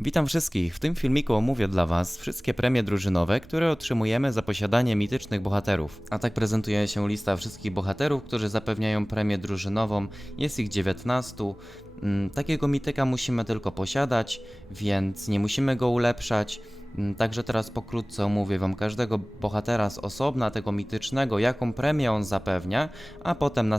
Witam wszystkich. W tym filmiku omówię dla Was wszystkie premie drużynowe, które otrzymujemy za posiadanie mitycznych bohaterów. A tak prezentuje się lista wszystkich bohaterów, którzy zapewniają premię drużynową. Jest ich 19. Mm, Takiego mityka musimy tylko posiadać, więc nie musimy go ulepszać. Mm, Także teraz pokrótce omówię Wam każdego bohatera z osobna, tego mitycznego, jaką premię on zapewnia, a potem na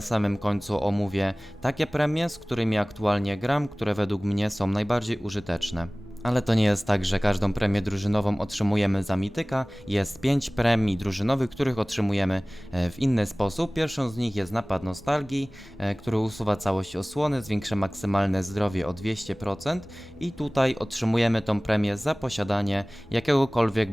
samym końcu omówię takie premie, z którymi aktualnie gram, które według mnie są najbardziej użyteczne. Ale to nie jest tak, że każdą premię drużynową otrzymujemy za mityka. Jest 5 premii drużynowych, których otrzymujemy e, w inny sposób. Pierwszą z nich jest napad nostalgii, e, który usuwa całość osłony, zwiększa maksymalne zdrowie o 200% i tutaj otrzymujemy tą premię za posiadanie jakiegokolwiek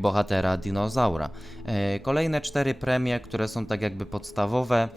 bohatera dinozaura. E, Kolejne 4 premie, które są tak jakby podstawowe,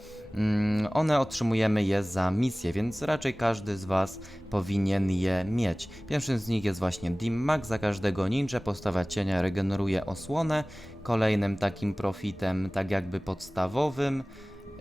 one otrzymujemy je za misję, więc raczej każdy z Was powinien je mieć. Pierwszym z nich jest właśnie Dim Max, za każdego ninja postawa cienia regeneruje osłonę. Kolejnym takim profitem, tak jakby podstawowym,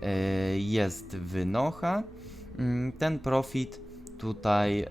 yy, jest Wynocha. Mm, Ten profit tutaj e,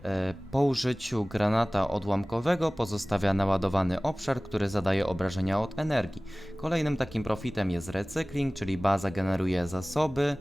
po użyciu granata odłamkowego pozostawia naładowany obszar, który zadaje obrażenia od energii. Kolejnym takim profitem jest recykling, czyli baza generuje zasoby.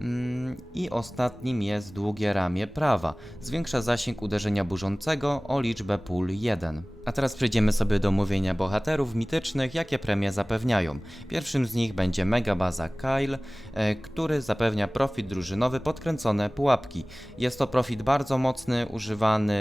Mm, I ostatnim jest długie ramię prawa. Zwiększa zasięg uderzenia burzącego o liczbę pól 1. A teraz przejdziemy sobie do mówienia bohaterów mitycznych, jakie premie zapewniają. Pierwszym z nich będzie Mega Baza Kyle, e, który zapewnia profit drużynowy podkręcone pułapki. Jest to profit bardzo mocny, używany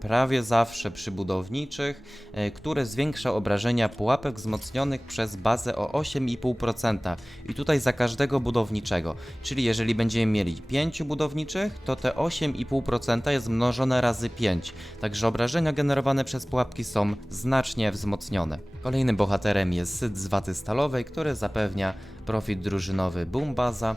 prawie zawsze przy budowniczych, e, który zwiększa obrażenia pułapek wzmocnionych przez bazę o 8,5%. I tutaj za każdego budowniczego. Czyli jeżeli będziemy mieli 5 budowniczych, to te 8,5% jest mnożone razy 5. Także obrażenia generowane przez pułapki są znacznie wzmocnione. Kolejnym bohaterem jest Syd z waty stalowej, który zapewnia profit drużynowy Boom Baza.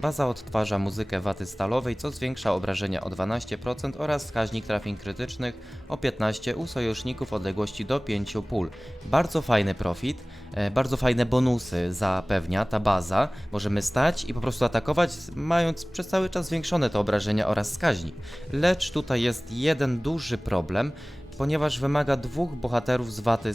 Baza odtwarza muzykę waty stalowej, co zwiększa obrażenia o 12% oraz wskaźnik trafień krytycznych o 15 u sojuszników odległości do 5 pól. Bardzo fajny profit, e, bardzo fajne bonusy zapewnia ta baza. Możemy stać i po prostu atakować, mając przez cały czas zwiększone te obrażenia oraz wskaźnik. Lecz tutaj jest jeden duży problem, ponieważ wymaga dwóch bohaterów z waty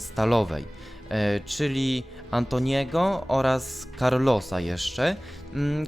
stalowej, czyli Antoniego oraz Carlosa jeszcze,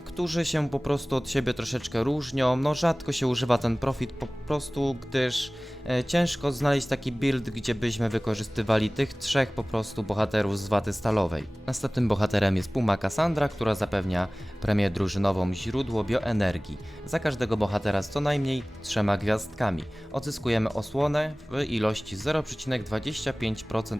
którzy się po prostu od siebie troszeczkę różnią. No rzadko się używa ten profit po prostu, gdyż e, ciężko znaleźć taki build, gdzie byśmy wykorzystywali tych trzech po prostu bohaterów z waty stalowej. Następnym bohaterem jest Puma Cassandra, która zapewnia premię drużynową źródło bioenergii. Za każdego bohatera z co najmniej trzema gwiazdkami. Odzyskujemy osłonę w ilości 0,25%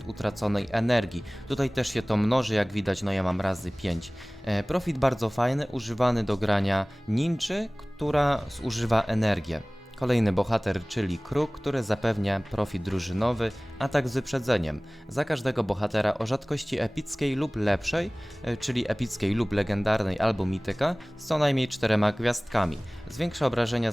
utraconej energii. Tutaj też się to mnoży, jak widać, no ja mam razy 5. E, Profit bardzo fajny, używany do grania ninczy, która zużywa energię. Kolejny bohater, czyli Kruk, który zapewnia profit drużynowy, atak z wyprzedzeniem. Za każdego bohatera o rzadkości epickiej lub lepszej, e, czyli epickiej lub legendarnej albo mityka, z co najmniej czterema gwiazdkami. Zwiększa obrażenia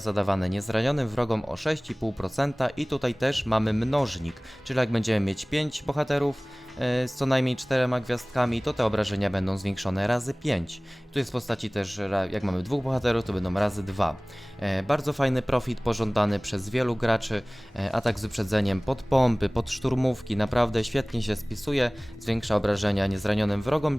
zadawane niezranionym wrogom o 6,5% i tutaj też mamy mnożnik, czyli jak będziemy mieć 5 bohaterów e, z co najmniej czterema gwiazdkami, to te obrażenia będą zwiększone razy 5. Tu jest w postaci też, jak mamy dwóch bohaterów, to będą razy 2. E, Bardzo fajny profit pożądany przez wielu graczy. E, Atak z wyprzedzeniem pod pompy, pod szturmówki, naprawdę świetnie się spisuje. Zwiększa obrażenia niezranionym wrogom,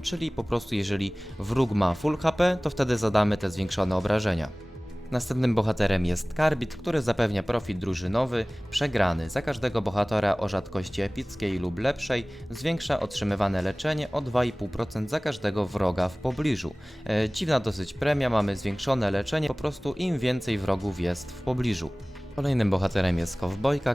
czyli po prostu jeżeli wróg ma full HP, to wtedy zadamy te zwiększone obrażenia. Następnym bohaterem jest Karbit, który zapewnia profit drużynowy, przegrany. Za każdego bohatera o rzadkości epickiej lub lepszej zwiększa otrzymywane leczenie o 2,5% za każdego wroga w pobliżu. E, dziwna dosyć premia, mamy zwiększone leczenie, po prostu im więcej wrogów jest w pobliżu. Kolejnym bohaterem jest Kowbojka,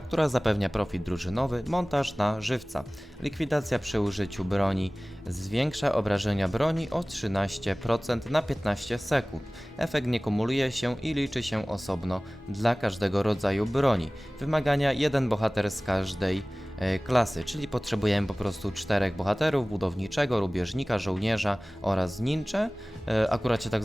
która zapewnia profit drużynowy, montaż na żywca. Likwidacja przy użyciu broni zwiększa obrażenia broni o 13% na 15 sekund. Efekt nie kumuluje się i liczy się osobno dla każdego rodzaju broni. Wymagania jeden bohater z każdej e, klasy, czyli potrzebujemy po prostu czterech bohaterów, budowniczego, rubieżnika, żołnierza oraz nincze. E, Akurat się tak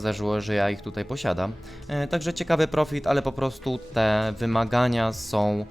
zdarzyło, że ja ich tutaj posiadam. E, Także ciekawy profit, ale po prostu te wymagania są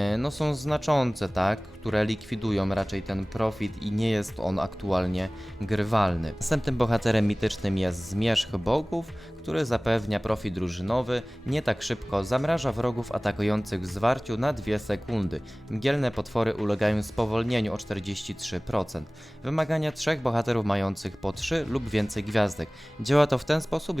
no są znaczące, tak, które likwidują raczej ten profit i nie jest on aktualnie grywalny. Następnym bohaterem mitycznym jest Zmierzch Bogów, który zapewnia profit drużynowy, nie tak szybko zamraża wrogów atakujących w zwarciu na 2 sekundy. Mgielne potwory ulegają spowolnieniu o 43%. Wymagania trzech bohaterów mających po 3 lub więcej gwiazdek. Działa to w ten sposób,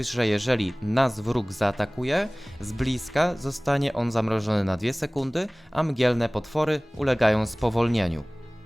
że jeżeli nas wróg zaatakuje, z bliska zostanie on zamrożony na 2 sekundy, a mgielne potwory ulegają spowolnieniu.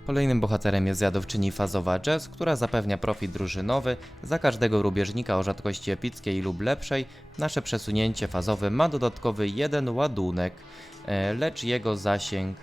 Kolejnym bohaterem jest jadowczyni fazowa Jess, która zapewnia profit drużynowy za każdego rubieżnika o rzadkości epickiej lub lepszej. Nasze przesunięcie fazowe ma dodatkowy jeden ładunek, e, lecz jego zasięg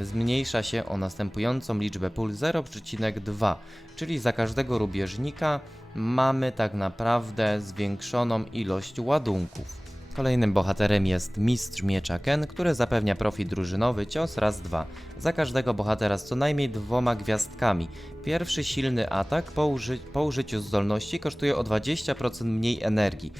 zmniejsza się o następującą liczbę pól 0,2, czyli za każdego rubieżnika mamy tak naprawdę zwiększoną ilość ładunków. Kolejnym bohaterem jest Mistrz Miecza Ken, który zapewnia profit drużynowy cios raz dwa za każdego bohatera z co najmniej dwoma gwiazdkami. Pierwszy silny atak po, uży po użyciu zdolności kosztuje o 20% mniej energii.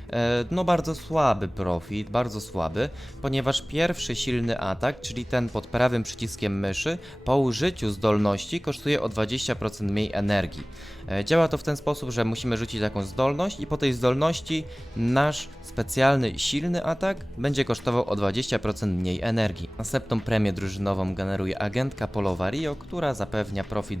E, no bardzo słaby profit, bardzo słaby, ponieważ pierwszy silny atak, czyli ten pod prawym przyciskiem myszy, po użyciu zdolności kosztuje o 20% mniej energii. E, Działa to w ten sposób, że musimy rzucić jakąś zdolność i po tej zdolności nasz specjalny silny atak będzie kosztował o 20% mniej energii. Następną premię drużynową generuje agentka polowa Rio, która zapewnia profit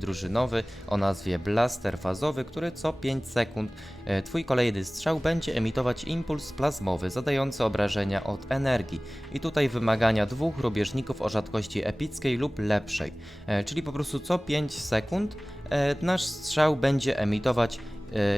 drużynowy o nazwie Blaster fazowy, który co 5 sekund e, twój kolejny strzał będzie emitować impuls plazmowy zadający obrażenia od energii. I tutaj wymagania dwóch rubieżników o rzadkości epickiej lub lepszej. E, Czyli po prostu co 5 sekund e, nasz strzał będzie emitować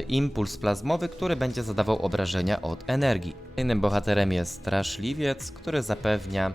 impuls plazmowy, który będzie zadawał obrażenia od energii. Innym bohaterem jest Straszliwiec, który zapewnia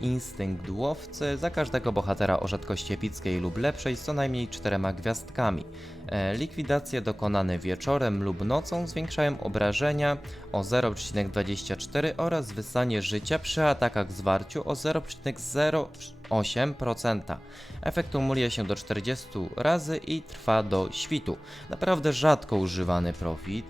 instynkt łowcy za każdego bohatera o rzadkości epickiej lub lepszej z co najmniej czterema gwiazdkami. E, Likwidacje dokonane wieczorem lub nocą zwiększają obrażenia o 0,24 oraz wysanie życia przy atakach zwarciu o 0,08%. Efekt umuluje się do 40 razy i trwa do świtu. Naprawdę rzadko używany profit.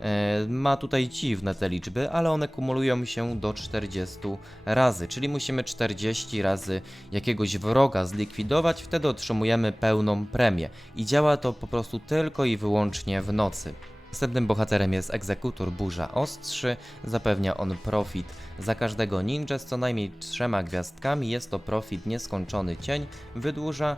E, Ma tutaj dziwne te liczby, ale one kumulują się do 40 razy, czyli musimy 40 razy jakiegoś wroga zlikwidować, wtedy otrzymujemy pełną premię. I działa to po prostu tylko i wyłącznie w nocy. Następnym bohaterem jest egzekutor Burza Ostrzy. Zapewnia on profit za każdego ninja z co najmniej trzema gwiazdkami. Jest to profit nieskończony cień. Wydłuża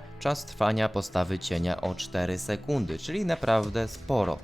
czas trwania postawy cienia o 4 sekundy, czyli naprawdę sporo.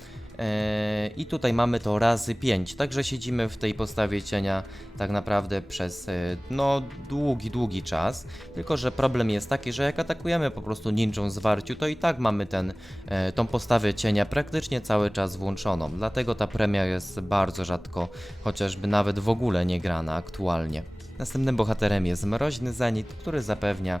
Eee, I tutaj mamy to razy 5, także siedzimy w tej postawie cienia tak naprawdę przez e, no długi, długi czas. Tylko, że problem jest taki, że jak atakujemy po prostu ninją zwarciu, to i tak mamy ten, e, tą postawę cienia praktycznie cały czas włączoną. Dlatego ta premia jest bardzo rzadko, chociażby nawet w ogóle nie grana aktualnie. Następnym bohaterem jest Mroźny Zenit, który zapewnia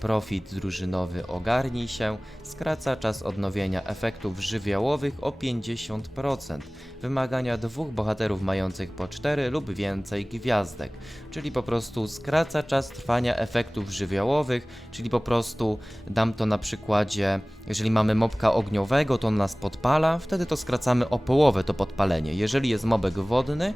profit drużynowy. Ogarnij się, skraca czas odnowienia efektów żywiołowych o 50%, wymagania dwóch bohaterów mających po 4 lub więcej gwiazdek, czyli po prostu skraca czas trwania efektów żywiołowych, czyli po prostu dam to na przykładzie, jeżeli mamy mobka ogniowego, to on nas podpala, wtedy to skracamy o połowę to podpalenie. Jeżeli jest mobek wodny,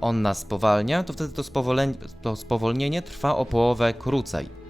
on nas spowalnia, to wtedy to, spowoleń, to spowolnienie trwa o połowę krócej.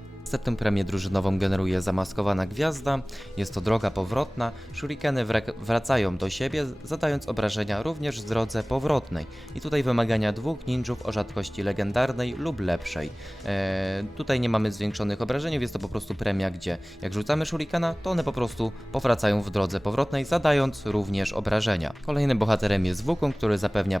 Następną premię drużynową generuje zamaskowana gwiazda. Jest to droga powrotna. Shurikeny wracają do siebie, zadając obrażenia również w drodze powrotnej. I tutaj wymagania dwóch ninjów o rzadkości legendarnej lub lepszej. Eee, tutaj nie mamy zwiększonych obrażeń, jest to po prostu premia, gdzie jak rzucamy shurikena, to one po prostu powracają w drodze powrotnej, zadając również obrażenia. Kolejnym bohaterem jest Wukong, który zapewnia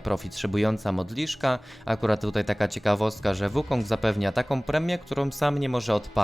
profit szybująca modliszka. Akurat tutaj taka ciekawostka, że Wukong zapewnia taką premię, którą sam nie może odpalić.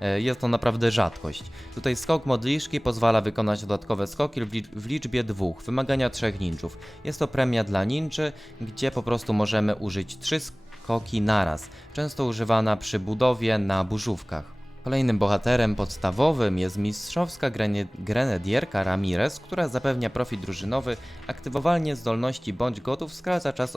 E, Jest to naprawdę rzadkość. Tutaj skok modliszki pozwala wykonać dodatkowe skoki w licz- w liczbie dwóch, wymagania trzech ninjów. Jest to premia dla ninży, gdzie po prostu możemy użyć trzy skoki naraz, często używana przy budowie na burzówkach. Kolejnym bohaterem podstawowym jest mistrzowska grenadierka Ramirez, która zapewnia profit drużynowy, aktywowanie zdolności bądź gotów skraca czas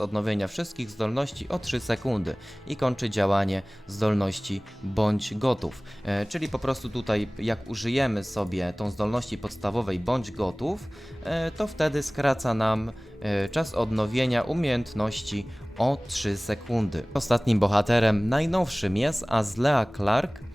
odnowienia wszystkich zdolności o 3 sekundy i kończy działanie zdolności bądź gotów. E, czyli po prostu tutaj jak użyjemy sobie tą zdolności podstawowej bądź gotów, e, to wtedy skraca nam e, czas odnowienia umiejętności o 3 sekundy. Ostatnim bohaterem najnowszym jest Azlea Clark,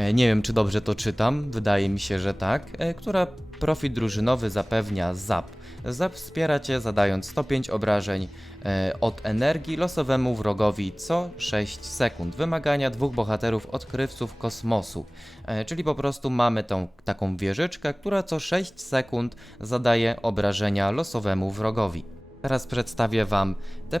nie wiem czy dobrze to czytam, wydaje mi się, że tak, e, która profit drużynowy zapewnia ZAP. ZAP wspiera Cię zadając 105 obrażeń e, od energii losowemu wrogowi co 6 sekund. Wymagania dwóch bohaterów odkrywców kosmosu. E, czyli po prostu mamy tą taką wieżyczkę, która co 6 sekund zadaje obrażenia losowemu wrogowi. Teraz przedstawię Wam te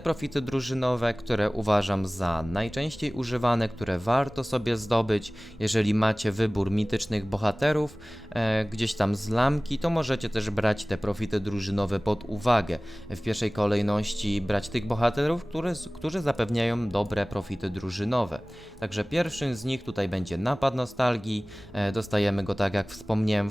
profity drużynowe, które uważam za najczęściej używane, które warto sobie zdobyć. Jeżeli macie wybór mitycznych bohaterów, e, gdzieś tam z lamki, to możecie też brać te profity drużynowe pod uwagę. W pierwszej kolejności brać tych bohaterów, którzy zapewniają dobre profity drużynowe. Także pierwszym z nich tutaj będzie napad nostalgii. E, dostajemy go, tak jak wspomniałem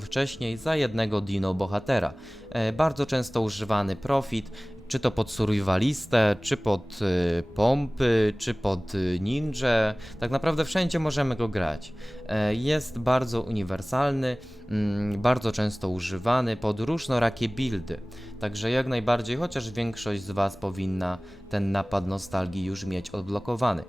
wcześniej, za jednego dino bohatera. E, bardzo często używany profit, czy to pod survivalistę, czy pod y, pompy, czy pod y, ninja. Tak naprawdę wszędzie możemy go grać. E, jest bardzo uniwersalny, mm, bardzo często używany pod różnorakie buildy. Także jak najbardziej, chociaż większość z Was powinna ten napad nostalgii już mieć odblokowany.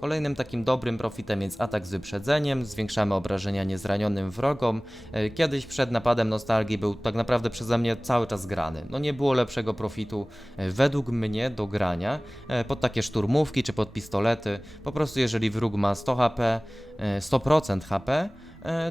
Kolejnym takim dobrym profitem jest atak z wyprzedzeniem, zwiększamy obrażenia niezranionym wrogom. E, Kiedyś przed napadem nostalgii był tak naprawdę przeze mnie cały czas grany. No nie było lepszego profitu e, według mnie do grania e, pod takie szturmówki czy pod pistolety. Po prostu jeżeli wróg ma 100 HP, e, 100% HP, e,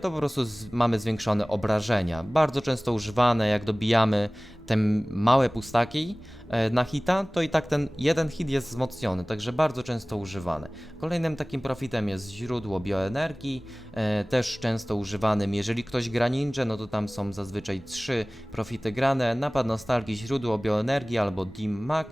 to po prostu mamy zwiększone obrażenia. Bardzo często używane, jak dobijamy te małe pustaki e, na hita, to i tak ten jeden hit jest wzmocniony, także bardzo często używane. Kolejnym takim profitem jest źródło bioenergii, e, też często używanym. Jeżeli ktoś gra ninja, no to tam są zazwyczaj trzy profity grane. Napad nostalgii, źródło bioenergii albo Dim Mag.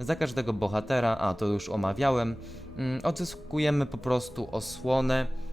Za każdego bohatera, a to już omawiałem, mm, odzyskujemy po prostu osłonę e,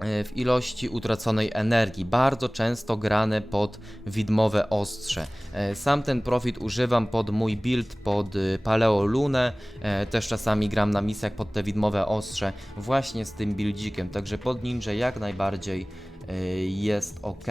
w ilości utraconej energii, bardzo często grane pod widmowe ostrze. E, Sam ten profit używam pod mój build pod y, Paleo Lunę, e, też czasami gram na misjach pod te widmowe ostrze właśnie z tym buildzikiem, także pod ninja jak najbardziej e, jest ok.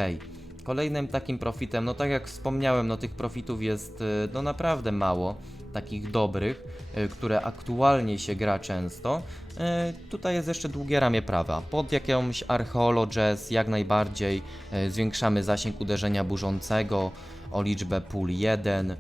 Kolejnym takim profitem, no tak jak wspomniałem, no tych profitów jest e, no naprawdę mało, takich dobrych, e, które aktualnie się gra często. E, Tutaj jest jeszcze długie ramię prawa. Pod jakąś Archeologess jak najbardziej e, zwiększamy zasięg uderzenia burzącego o liczbę pól 1. e,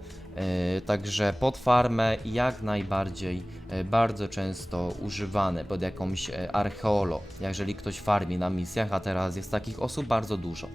Także pod farmę jak najbardziej bardzo często używane pod jakąś archeolo, jeżeli ktoś farmi na misjach, a teraz jest takich osób bardzo dużo.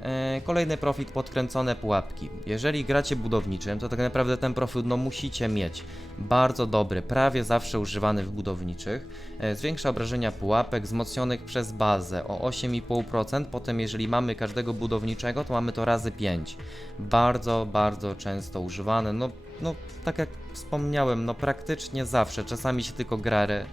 E, Kolejny profit podkręcone pułapki. Jeżeli gracie budowniczym, to tak naprawdę ten profit no musicie mieć. Bardzo dobry, prawie zawsze używany w budowniczych. E, Zwiększa obrażenia pułapek wzmocnionych przez bazę o 8,5%. Potem jeżeli mamy każdego budowniczego, to mamy to razy 5. Bardzo, bardzo często używane. No, no tak jak wspomniałem, no praktycznie zawsze. Czasami się tylko gra re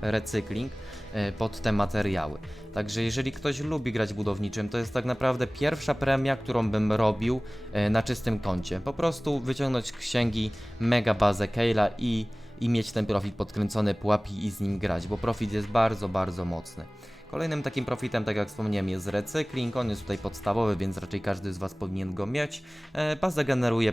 recykling e, pod te materiały. Także jeżeli ktoś lubi grać budowniczym, to jest tak naprawdę pierwsza premia, którą bym robił e, na czystym koncie. Po prostu wyciągnąć księgi mega bazę Kayla i, i mieć ten profit podkręcony pułapi i z nim grać, bo profit jest bardzo, bardzo mocny. Kolejnym takim profitem, tak jak wspomniałem, jest recykling. On jest tutaj podstawowy, więc raczej każdy z Was powinien go mieć. E, Baza generuje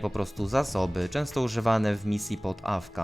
po prostu zasoby, często używane w misji pod AFK.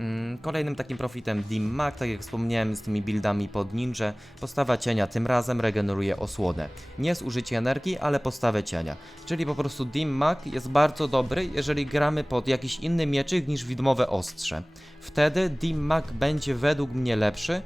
Mm, Kolejnym takim profitem Dim Mag, tak jak wspomniałem z tymi buildami pod ninja, postawa cienia tym razem regeneruje osłonę. Nie zużycie energii, ale postawę cienia. Czyli po prostu Dim Mag jest bardzo dobry, jeżeli gramy pod jakiś inny mieczyk niż widmowe ostrze. Wtedy Dim Mag będzie według mnie lepszy e,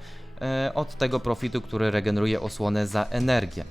od tego profitu, który regeneruje osłonę za energię.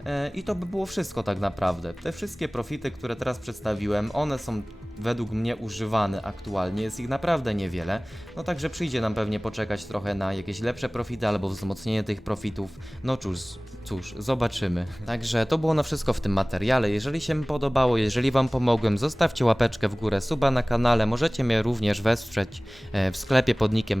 E, I to by było wszystko tak naprawdę. Te wszystkie profity, które teraz przedstawiłem, one są według mnie używane aktualnie, jest ich naprawdę niewiele. No także przyjdzie nam pewnie poczekać trochę na jakieś lepsze profity albo wzmocnienie tych profitów. No cóż, cóż, zobaczymy. Także to było na wszystko w tym materiale. Jeżeli się podobało, jeżeli Wam pomogłem, zostawcie łapeczkę w górę, suba na kanale. Możecie mnie również wesprzeć e, w sklepie pod nickiem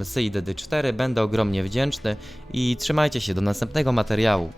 SYDD4. Będę ogromnie wdzięczny i trzymajcie się do następnego materiału.